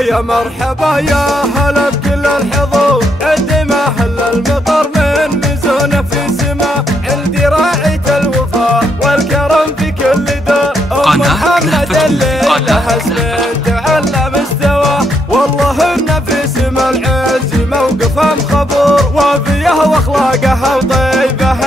يا مرحبا يا هلا بكل الحضور. عند محل المطر من ميزونه في سما عندي راعية الوفاء والكرم في كل دار أم محمد اللي لها سنين تعلى مستوى والله ان في سما العز موقفها مخبور وافيه وأخلاقها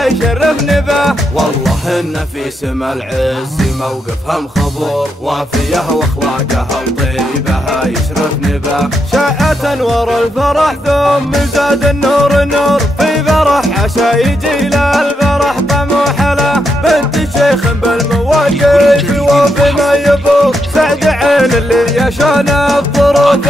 يشرفني به. والله إن في سما العز موقفها مخبور وافية وأخلاقها وطيبه يشرفني به. شاعت انوار الفرح ثم زاد النور نور في فرح. عشا يجي للفرح طموح له بنت شيخ بالمواقف وفي ما يبور. سعد عين اللي يشان الظروف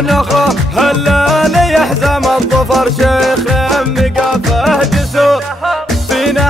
نخا هلا يحزم الظفر شيخ مقافه جسور.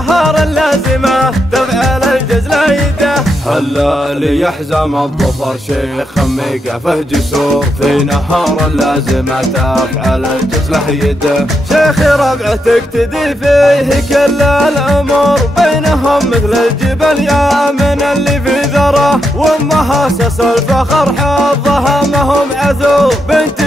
في نهار اللازمه تفعل الجزله يده هلا ليحزم الظفر شيخ مقافه جسور. في نهار اللازمة تفعل الجزله يده شيخ ربعه تقتدي فيه كل الأمور. بينهم مثل الجبل يا من اللي في ذرة. وأمها سس الفخر حظها ما هم عثور بنت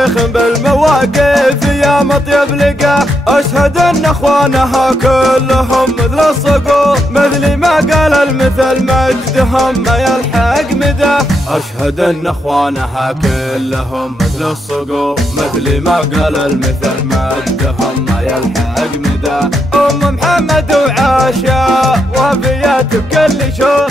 شيخ بالمواقف يا مطيب لقاه أشهد أن أخوانها كلهم مثل الصقور مثل ما قال المثل مجدهم ما يلحق مدى. أشهد أن أخوانها كلهم مثل الصقور مثل ما قال المثل مجدهم ما يلحق مدى. أم محمد وعاشا وفيات بكل شوق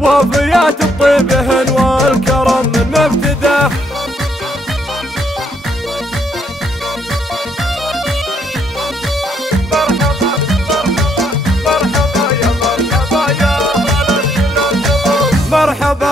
وفيات بطيبهن والكرم.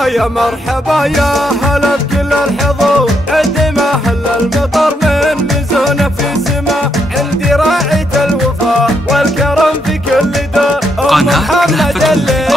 مرحبا يا مرحبا يا هلا بكل الحضور. عند محل المطر من ميزونه في سما. عندي راعية الوفاء والكرم في كل دار أم محمد اللي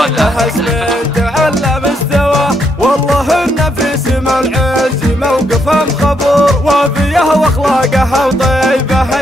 سنين تعلى مستوى والله إن في سما العز موقفها مخبور وافيه وأخلاقها وطيبه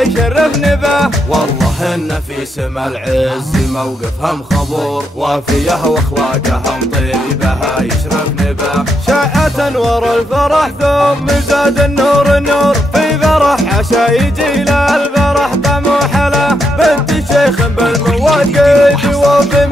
يشرفني به. والله إن في سما العز موقفها مخبور وافيه واخلاقها وطيبه يشرفني به. شاعت انوار الفرح ثم زاد النور نور. في فرح عشا يجي للفرح طموح له. بنت شيخ بالمواقف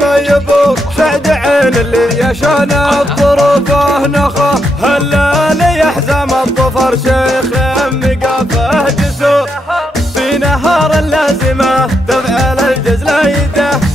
ما يبور. سعد عين اللي يشان الظروف نخا هلا لي يحزم الظفر شيخ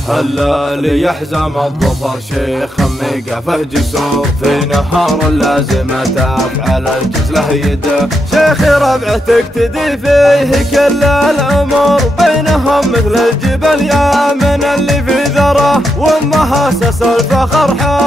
يده هلا ليحزم الظفر شيخ مقافه جسور. في نهار اللازمه تفعل الجزله يده. شيخ ربعه تقتدي فيه كل الأمور. بينهم مثل الجبل يا من اللي في ذره. وأمها سس الفخر حظها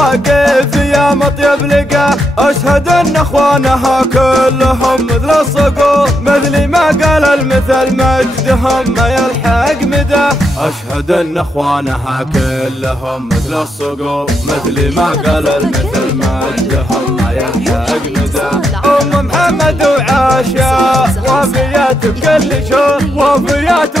بالمواقف يا مطيب لقاه أشهد أن أخوانها كلهم مثل الصقور مثل ما قال المثل مجدهم ما يلحق مدى. أشهد أن أخوانها كلهم مثل الصقور مثل ما قال المثل مجدهم ما يلحق مدى. أم محمد وعاشا وفيات بكل شوق وفيات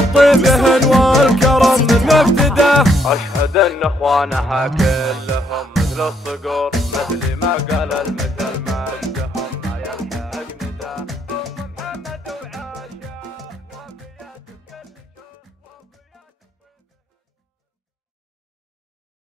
بطيبهن والكرم من مبتدأ. أشهد أن أخوانها كلهم الصقور مثل ما قال الماء